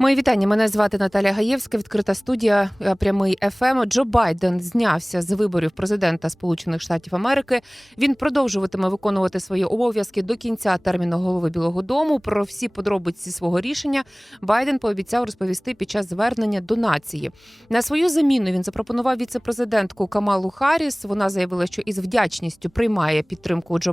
Мої вітання. Мене звати Наталя Гаєвська. Відкрита студія е, прямий ФМ. Джо Байден знявся з виборів президента Сполучених Штатів Америки. Він продовжуватиме виконувати свої обов'язки до кінця терміну голови Білого Дому. Про всі подробиці свого рішення Байден пообіцяв розповісти під час звернення до нації. На свою заміну він запропонував віцепрезидентку Камалу Харріс. Вона заявила, що із вдячністю приймає підтримку Джо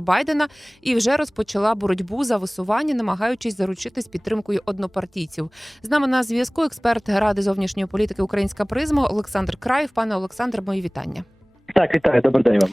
Байдена і вже розпочала боротьбу за висування, намагаючись заручитись підтримкою однопартійців. Нами на зв'язку експерт Ради зовнішньої політики Українська призма Олександр Краєв. Пане Олександр, мої вітання. Так, вітаю, добрий день вам.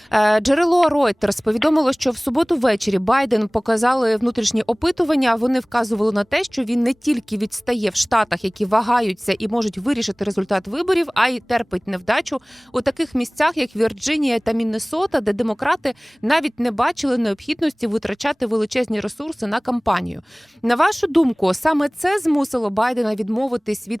Е, Джерело Reuters повідомило, що в суботу ввечері Байден показали внутрішні опитування. Вони вказували на те, що він не тільки відстає в штатах, які вагаються і можуть вирішити результат виборів, а й терпить невдачу у таких місцях, як Вірджинія та Міннесота, де демократи навіть не бачили необхідності витрачати величезні ресурси на кампанію. На вашу думку, саме це змусило Байдена відмовитись від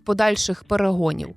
подальших перегонів.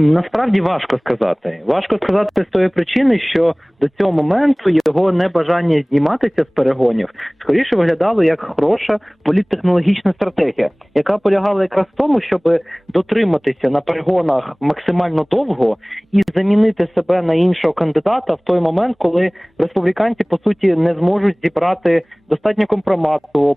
Насправді важко сказати. Важко сказати з тої причини, що до цього моменту його небажання зніматися з перегонів скоріше виглядало як хороша політтехнологічна стратегія, яка полягала якраз в тому, щоб дотриматися на перегонах максимально довго і замінити себе на іншого кандидата в той момент, коли республіканці по суті не зможуть зібрати достатньо компромату,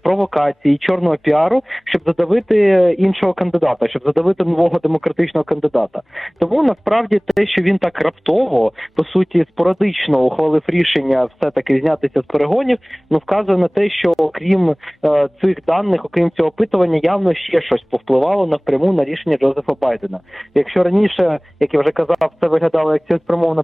провокації, чорного піару, щоб задавити іншого кандидата, щоб задавити нового демократичного кандидата. Тому насправді те, що він так раптово, по суті, спорадично ухвалив рішення все таки знятися з перегонів, ну вказує на те, що окрім е, цих даних, окрім цього опитування, явно ще щось повпливало напряму на рішення Джозефа Байдена. Якщо раніше, як я вже казав, це виглядало як цілеспрямована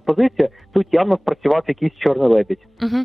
позиція, тут явно спрацював якийсь чорний лебідь. Угу.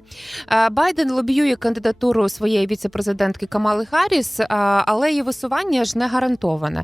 Байден лобіює кандидатуру своєї віцепрезидентки Камали Харріс, а, але її висування ж не гарантоване.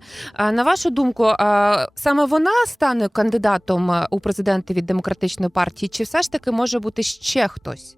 На вашу думку, саме вона стане кандидатом е, у президенти від демократичної партії, чи все ж таки може бути ще хтось?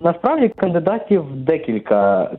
Насправді кандидатів декілька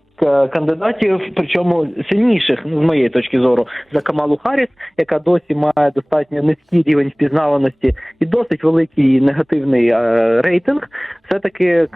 кандидатів, причому сильніших з моєї точки зору за Камалу Харріс, яка досі має достатньо низький рівень впізнаваності і досить великий негативний е, рейтинг. Все таки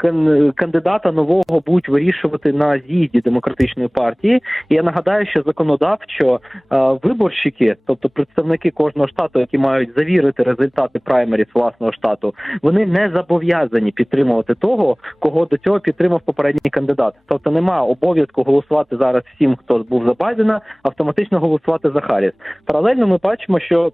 кандидата нового будуть вирішувати на з'їзді демократичної партії. І я нагадаю, що законодавчо е, виборщики, тобто представники кожного штату, які мають завірити результати праймеріс власного штату, вони не зобов'язані підтримувати того, кого до цього підтримав попередній кандидат. Тобто немає обов'язку голосувати зараз всім, хто був за Байдена, автоматично голосувати за Харріс. Паралельно ми бачимо, що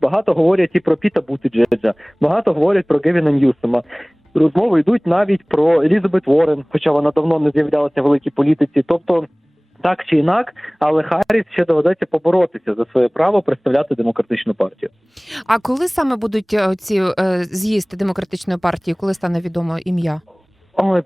багато говорять і про Піта Бутиджеджа, багато говорять про Гевіна Ньюсома. Розмови йдуть навіть про Елізабет Уоррен, хоча вона давно не з'являлася в великій політиці. Тобто. Так чи інак, але Харріс ще доведеться поборотися за своє право представляти демократичну партію. А коли саме будуть е, ці е, демократичної партії, коли стане відомо ім'я?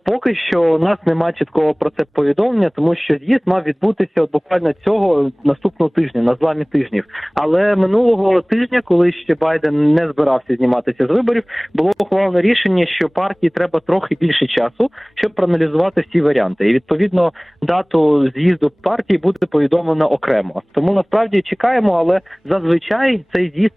Поки що у нас немає чіткого про це повідомлення, тому що з'їзд мав відбутися от буквально цього наступного тижня, на зламі тижнів. Але минулого тижня, коли ще Байден не збирався зніматися з виборів, було ухвалено рішення, що партії треба трохи більше часу, щоб проаналізувати всі варіанти. І відповідно дату з'їзду партії буде повідомлено окремо. Тому насправді чекаємо, але зазвичай цей з'їзд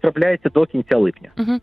трапляється до кінця липня. Угу.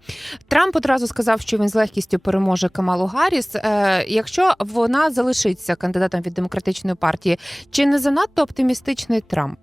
Трамп одразу сказав, що він з легкістю переможе Камалу Гарріс. Е, якщо вона залишиться кандидатом від демократичної партії, чи не занадто оптимістичний Трамп?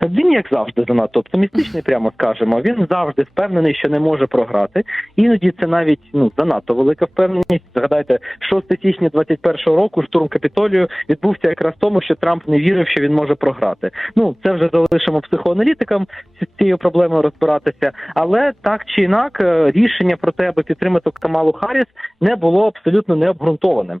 Він, як завжди, занадто оптимістичний, прямо скажемо. Він завжди впевнений, що не може програти. Іноді це навіть ну занадто велика впевненість. Згадайте, 6 січня 21-го року штурм капітолію відбувся якраз тому, що Трамп не вірив, що він може програти. Ну це вже залишимо психоаналітикам з цією проблемою розбиратися. Але так чи інак, е, рішення про те, аби підтримати Камалу Харріс, не було абсолютно необґрунтованим.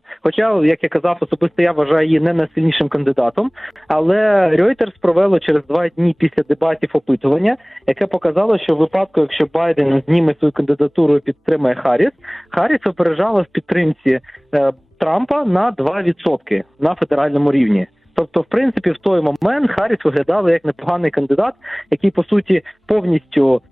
Хоча, як я казав, особисто я вважаю її не найсильнішим кандидатом. Але Reuters провело через два дні після дебатів опитування, яке показало, що в випадку, якщо Байден зніме свою кандидатуру і підтримає Харріс, Харріс опережала в підтримці е, Трампа на 2% на федеральному рівні. Тобто, в принципі, в той момент Харріс виглядала як непоганий кандидат, який по суті повністю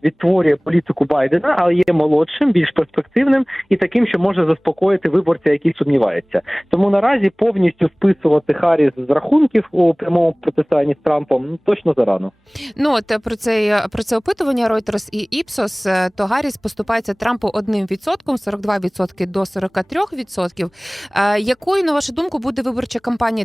відтворює політику Байдена, але є молодшим, більш перспективним і таким, що може заспокоїти виборця, який сумнівається. Тому наразі повністю вписувати Харріс з рахунків у прямому протистоянні з Трампом ну, точно зарано. Ну от е, про це про це опитування Reuters і Ipsos, е, то Гарріс поступається Трампу одним відсотком, 42% до 43%. Е, Якою на вашу думку буде виборча кампанія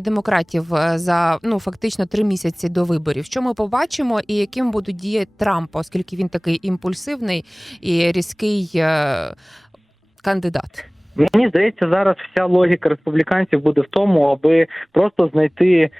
демократів е, за ну фактично три місяці до виборів? Що ми побачимо, і яким будуть дії Трампа, оскільки він такий імпульсивний і різкий е, кандидат? Мені здається, зараз вся логіка республіканців буде в тому, аби просто знайти е,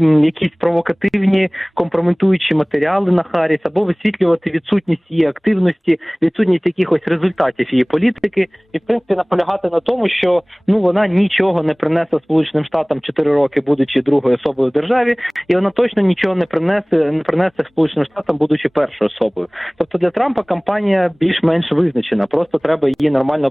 якісь провокативні компрометуючі матеріали на Харріс, або висвітлювати відсутність її активності, відсутність якихось результатів її політики, і в принципі наполягати на тому, що ну вона нічого не принесла Сполученим Штатам 4 роки, будучи другою особою в державі, і вона точно нічого не принесе, не принесе Сполученим Штатам, будучи першою особою. Тобто для Трампа кампанія більш-менш визначена. Просто треба її нормально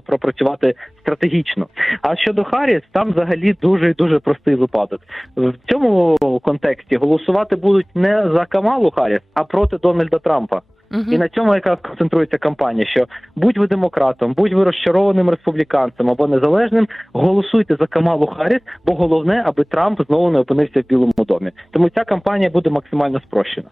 пропрацювати стратегічно. А щодо Харріс, там взагалі дуже дуже простий випадок. В цьому контексті голосувати будуть не за Камалу Харріс, а проти Дональда Трампа. Мгм. І на цьому якраз концентрується кампанія. Що будь ви демократом, будь ви розчарованим республіканцем або незалежним, голосуйте за Камалу Харріс, бо головне, аби Трамп знову не опинився в Білому домі. Тому ця кампанія буде максимально спрощена.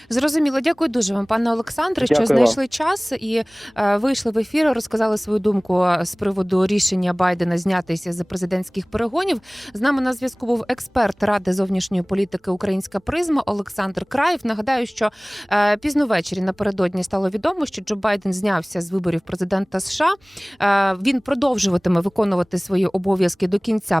Зрозуміло, дякую дуже вам, пане Олександре, що знайшли час і е, вийшли в ефір, розказали свою думку е, з приводу рішення Байдена знятися з президентських перегонів. З нами на зв'язку був експерт ради зовнішньої політики Українська призма Олександр Краєв. Нагадаю, що е, пізно ввечері напередодні стало відомо, що Джо Байден знявся з виборів президента США. Е, він продовжуватиме виконувати свої обов'язки до кінця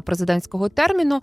президентського терміну.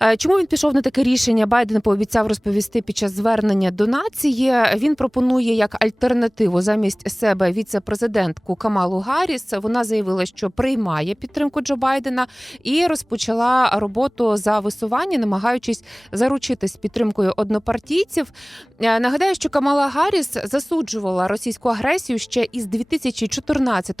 Е, Чому він пішов на таке рішення? Байден пообіцяв розповісти під час звернення до нації. Він пропонує як альтернативу замість себе віце-президентку Камалу Гарріс. Вона заявила, що приймає підтримку Джо Байдена і розпочала роботу за висування, намагаючись заручитись підтримкою однопартійців. Е, Нагадаю, що Камала Гарріс засуджувала російську агресію ще із 2014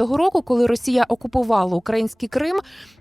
року, коли Росія окупувала український Крим.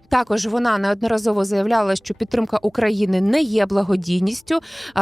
Також вона неодноразово заявляла, що підтримка України не є благодійністю.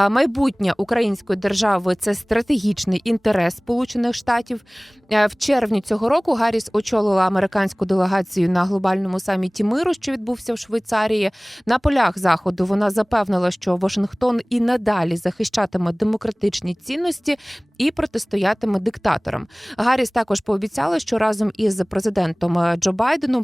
Майбутнє української держави це стратегічний інтерес Сполучених Штатів. Е, В червні цього року Гарріс очолила американську делегацію на глобальному саміті миру, що відбувся в Швейцарії. На полях заходу вона запевнила, що Вашингтон і надалі захищатиме демократичні цінності і протистоятиме диктаторам. Гарріс також пообіцяла, що разом із президентом е, Джо Байденом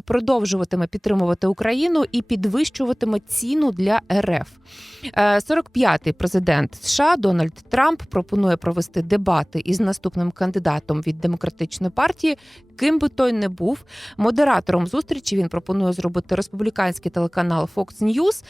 продовжуватиме підтримувати Україну і підвищуватиме ціну для РФ. Е, 45-й президент США Дональд Трамп пропонує провести дебати із наступним кандидатом від демократичної партії. Ким би той не був модератором зустрічі, він пропонує зробити республіканський телеканал Fox News.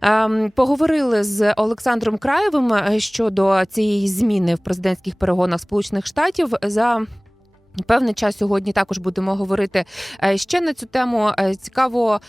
Ем, Поговорили з Олександром Краєвим е, щодо цієї зміни в президентських перегонах Сполучених Штатів за. Певний час сьогодні також будемо говорити е, ще на цю тему. Е, Цікаво.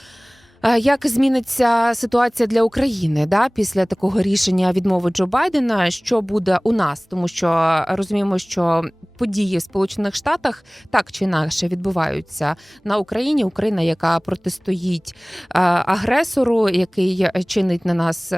е, Як зміниться ситуація для України да після такого рішення відмови Джо Байдена? Що буде у нас? Тому що розуміємо, що події в Сполучених Штатах так чи інакше відбуваються на Україні. Україна, яка протистоїть агресору, який чинить на нас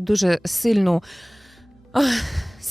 дуже сильну.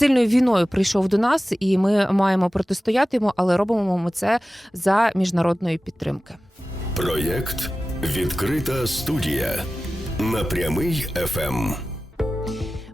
Сильною війною прийшов до нас, і ми маємо протистояти йому, але робимо ми це за міжнародної підтримки. Проєкт Відкрита студія на прямий. ФМ.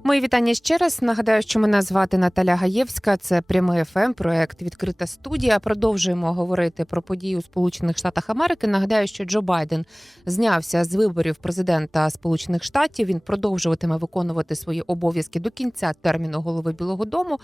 Мої вітання ще раз. Нагадаю, що мене звати Наталя Гаєвська. Це прямий ФМ, проект Відкрита студія. Продовжуємо говорити про події у Сполучених Штатах Америки. Нагадаю, що Джо Байден знявся з виборів президента Сполучених Штатів. Він продовжуватиме виконувати свої обов'язки до кінця терміну голови Білого Дому.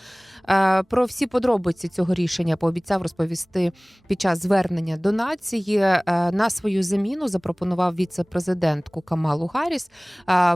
Е, Про всі подробиці цього рішення пообіцяв розповісти під час звернення до нації. Е, На свою заміну запропонував віце-президентку Камалу Гарріс.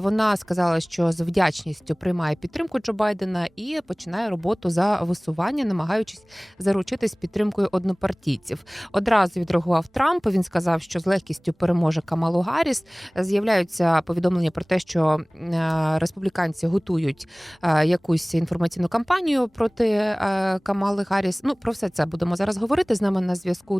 Вона сказала, що з вдячністю приймає підтримку Джо Байдена і починає роботу за висування, намагаючись заручитись підтримкою однопартійців. Одразу відреагував Трамп. Він сказав, що з легкістю переможе Камалу Гарріс. З'являються повідомлення про те, що е, республіканці готують е, якусь інформаційну кампанію проти е, Камали Гарріс. Ну про все це будемо зараз говорити. З нами на зв'язку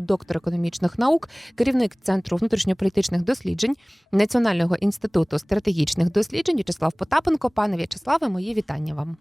доктор економічних наук, керівник центру внутрішньополітичних досліджень Національного інституту стратегічних досліджень В'ячеслав Потапенко. Пане В'ячеславе, мої вітання вам.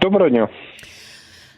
Доброго дня.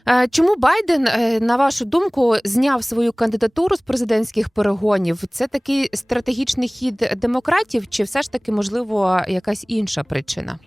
Е, Чому Байден, е, на вашу думку, зняв свою кандидатуру з президентських перегонів? Це такий стратегічний хід демократів, чи все ж таки можливо якась інша причина?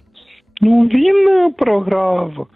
Ну він е, програв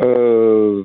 е,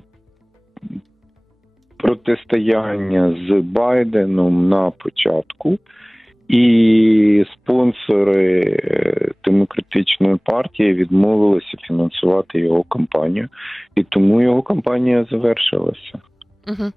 протистояння з Байденом на початку, і спонсори е, демократичної партії відмовилися фінансувати його кампанію, і тому його кампанія завершилася. Угу.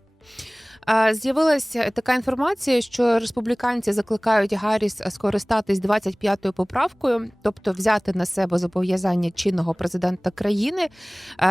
З'явилася така інформація, що республіканці закликають Гарріс скористатись 25-ю поправкою, тобто взяти на себе зобов'язання чинного президента країни.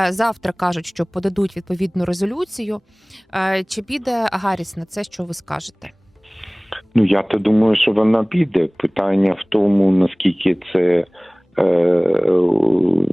Завтра кажуть, що подадуть відповідну резолюцію. Чи піде Гарріс на це? Що ви скажете? Ну я то думаю, що вона піде. Питання в тому, наскільки це е,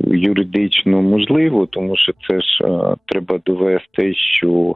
юридично можливо, тому що це ж е, треба довести, що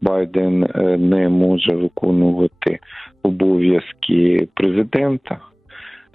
Байден е, не може виконувати обов'язки президента.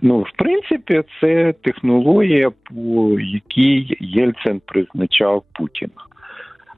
Ну, в принципі, це технологія, по якій Єльцин призначав Путіна.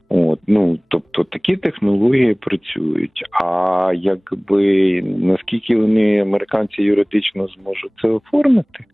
От, ну, тобто такі технології працюють. А якби наскільки вони американці юридично зможуть це оформити,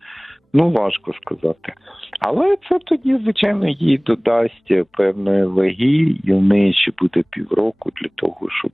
ну важко сказати. Але це тоді, звичайно, їй додасть певної ваги, і в неї ще буде півроку для того, щоб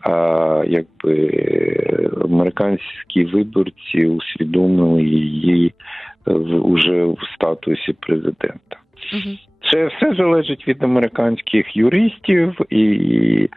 а, якби американські виборці усвідомили її в уже в статусі президента. Це все залежить від американських юристів і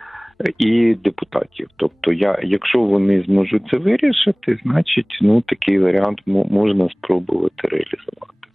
і депутатів. Тобто, я, якщо вони зможуть це вирішити, значить ну такий варіант можна спробувати реалізувати.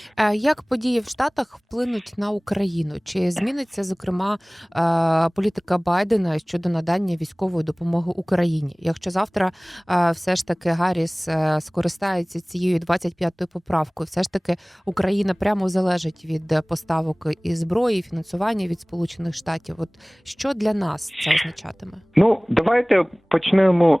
Е, Як події в Штатах вплинуть на Україну? Чи зміниться зокрема е, політика Байдена щодо надання військової допомоги Україні? Якщо завтра е, все ж таки Гарріс скористається цією 25-ю поправкою, все ж таки Україна прямо залежить від поставок і зброї, і фінансування від Сполучених Штатів. От що для нас це означатиме? Ну давайте почнемо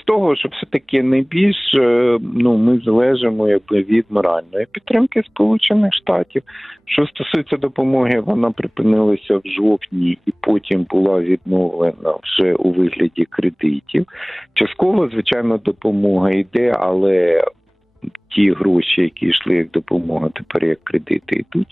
з того, що все таки найбільш ну ми залежимо якби від моральної підтримки Сполучених Штатів. Що стосується допомоги, вона припинилася в жовтні і потім була відновлена вже у вигляді кредитів. Частково, звичайно, допомога йде, але ті гроші, які йшли як допомога, тепер як кредити йдуть.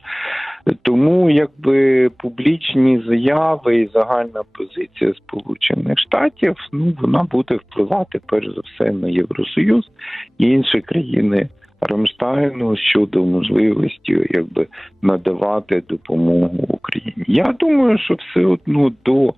Тому якби публічні заяви і загальна позиція Сполучених Штатів ну вона буде впливати перш за все на Євросоюз і інші країни Рамштайну щодо можливості якби надавати допомогу Україні. Я думаю, що все одно до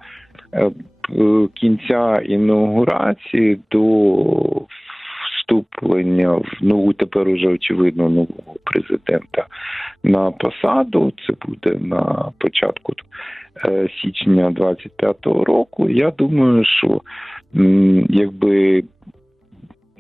е, кінця інаугурації, до вступлення в нову тепер уже очевидно нового президента на посаду. Це буде на початку е, січня 25-го року. Я думаю, що якби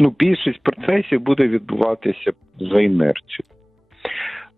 ну більшість процесів буде відбуватися за інерцією.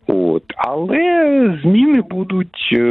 От, але зміни будуть е,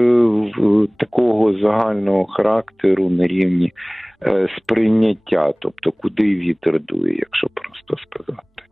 в такого загального характеру на рівні е, сприйняття, тобто куди вітер дує, якщо просто сказати.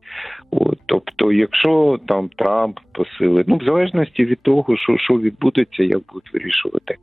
От, тобто, якщо там Трамп посилить, ну в залежності від того, що що відбудеться, як будуть вирішувати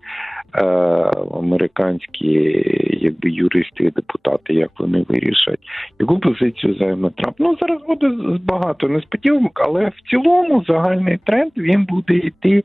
е, американські якби юристи і депутати, як вони вирішать, яку позицію займе Трамп. Ну зараз буде багато несподіванок, але в цілому загальний тренд він буде йти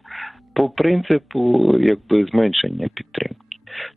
по принципу якби зменшення підтримки.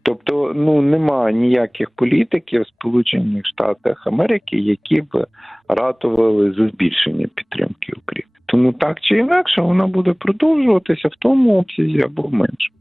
Тобто, ну нема ніяких політиків в Сполучених Штатах Америки, які б ратували за збільшення підтримки України. Тому так чи інакше вона буде продовжуватися в тому обсязі або в меншому.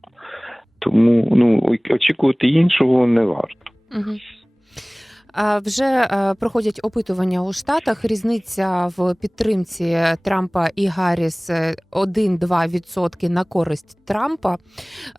Тому ну очікувати іншого не варто. Угу. Вже е, проходять опитування у Штатах. Різниця в підтримці Трампа і Гарріс е, 1-2% на користь Трампа.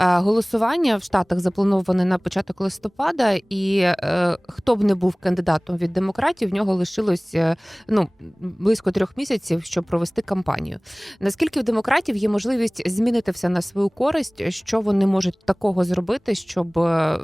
Е, Голосування в Штатах заплановане на початок листопада, і е, хто б не був кандидатом від демократів, в нього лишилось е, ну близько трьох місяців, щоб провести кампанію. Наскільки в демократів є можливість змінити все на свою користь, що вони можуть такого зробити, щоб е,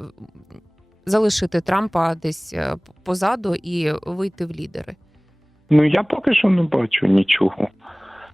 залишити Трампа десь е, позаду і вийти в лідери? Ну я поки що не бачу нічого,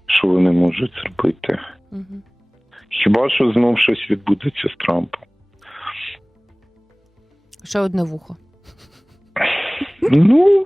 що вони можуть зробити. Угу. Хіба що знов щось відбудеться з Трампом? Ще одне вухо. Ну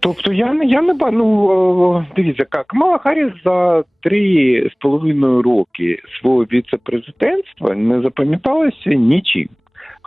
тобто я не я не ну дивіться, як Камала Харріс за три з половиною роки свого віце-президентства не запам'яталася нічим.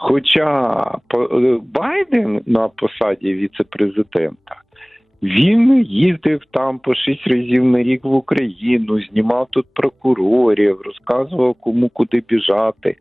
Хоча Байден на посаді віце-президента він їздив там по шість разів на рік в Україну, знімав тут прокурорів, розказував кому куди біжати.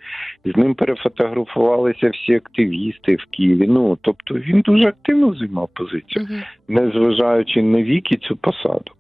З ним перефотографувалися всі активісти в Києві. Ну тобто він дуже активно займав позицію, Угу. незважаючи на вік і цю посаду.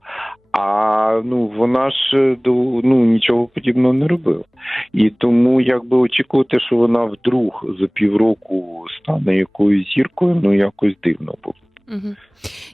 А ну вона ж е, до ну нічого подібного не робила. І тому якби очікувати, що вона вдруг за півроку стане якоюсь зіркою, ну якось дивно було. Угу.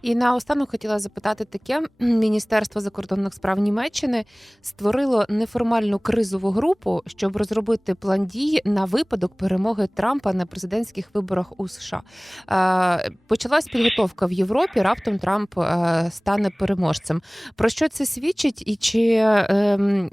І наостанок хотіла запитати таке: Міністерство закордонних справ Німеччини створило неформальну кризову групу, щоб розробити план дій на випадок перемоги Трампа на президентських виборах у США. Е, почалась підготовка в Європі. Раптом Трамп е, стане переможцем. Про що це свідчить, і чи ем,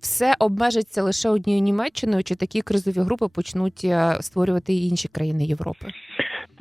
все обмежиться лише однією Німеччиною, чи такі кризові групи почнуть е, створювати і інші країни Європи?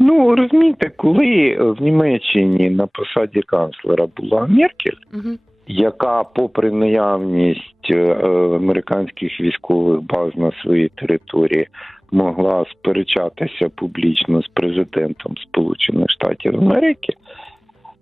Ну розумієте, коли в Німеччині на посаді канцлера була Меркель. Угу. яка, попри наявність е, американських військових баз на своїй території, могла сперечатися публічно з президентом Сполучених Штатів Америки,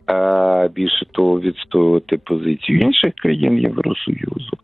е, більше того, відстоювати позицію інших країн Євросоюзу,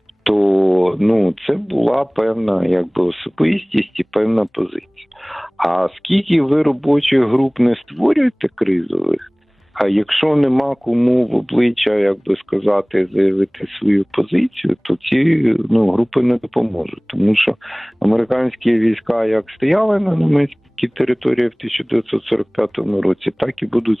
то ну це була певна якби особистість і певна позиція. А скільки ви робочих груп не створюєте кризових? А якщо нема кому в обличчя, як би сказати, заявити свою позицію, то ці ну групи не допоможуть, тому що американські війська як стояли на німецькій території в 1945 році, так і будуть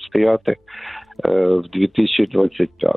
стояти е, в 2025.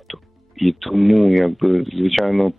І тому, якби звичайно,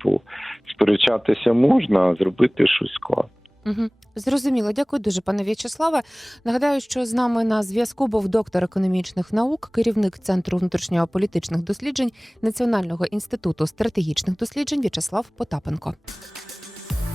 сперечатися можна, а зробити щось складно. Угу. Зрозуміло, дякую дуже, пане В'ячеславе. Нагадаю, що з нами на зв'язку був доктор економічних наук, керівник центру внутрішньополітичних досліджень Національного інституту стратегічних досліджень В'ячеслав Потапенко.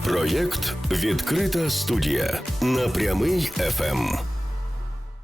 Проєкт Відкрита студія на прямий ФМ.